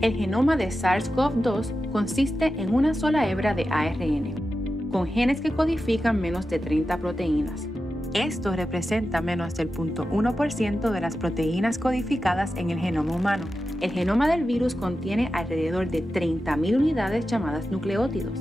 El genoma de SARS-CoV-2 consiste en una sola hebra de ARN, con genes que codifican menos de 30 proteínas. Esto representa menos del 0.1% de las proteínas codificadas en el genoma humano. El genoma del virus contiene alrededor de 30.000 unidades llamadas nucleótidos.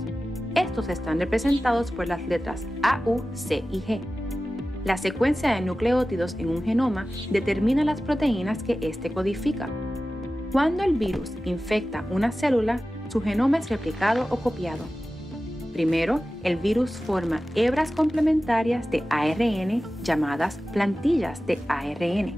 Estos están representados por las letras A, U, C y G. La secuencia de nucleótidos en un genoma determina las proteínas que éste codifica. Cuando el virus infecta una célula, su genoma es replicado o copiado. Primero, el virus forma hebras complementarias de ARN llamadas plantillas de ARN.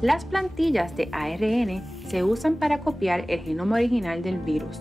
Las plantillas de ARN se usan para copiar el genoma original del virus.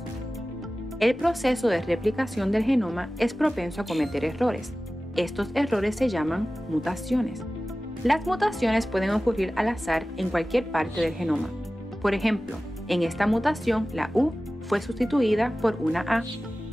El proceso de replicación del genoma es propenso a cometer errores. Estos errores se llaman mutaciones. Las mutaciones pueden ocurrir al azar en cualquier parte del genoma. Por ejemplo, en esta mutación la U fue sustituida por una A.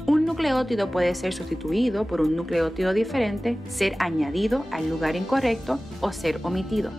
Un nucleótido puede ser sustituido por un nucleótido diferente, ser añadido al lugar incorrecto o ser omitido.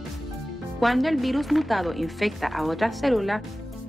Cuando el virus mutado infecta a otra célula,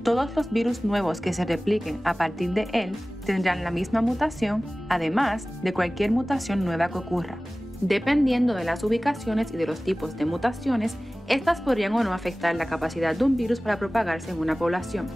todos los virus nuevos que se repliquen a partir de él tendrán la misma mutación, además de cualquier mutación nueva que ocurra. Dependiendo de las ubicaciones y de los tipos de mutaciones, estas podrían o no afectar la capacidad de un virus para propagarse en una población.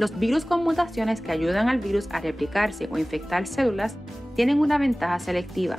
Los virus con mutaciones que ayudan al virus a replicarse o infectar células tienen una ventaja selectiva.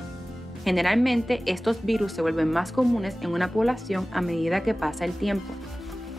Generalmente, estos virus se vuelven más comunes en una población a medida que pasa el tiempo.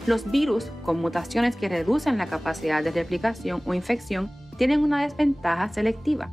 Los virus con mutaciones que reducen la capacidad de replicación o infección tienen una desventaja selectiva.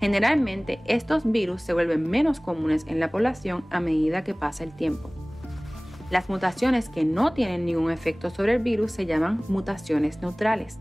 Generalmente, estos virus se vuelven menos comunes en la población a medida que pasa el tiempo. Las mutaciones que no tienen ningún efecto sobre el virus se llaman mutaciones neutrales.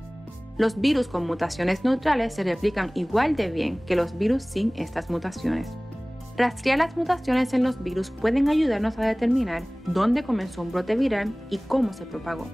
Los virus con mutaciones neutrales se replican igual de bien que los virus sin estas mutaciones. Rastrear las mutaciones en los virus pueden ayudarnos a determinar dónde comenzó un brote viral y cómo se propagó.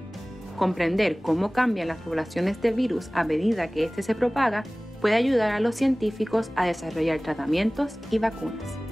Comprender cómo cambian las poblaciones de virus a medida que éste se propaga puede ayudar a los científicos a desarrollar tratamientos y vacunas.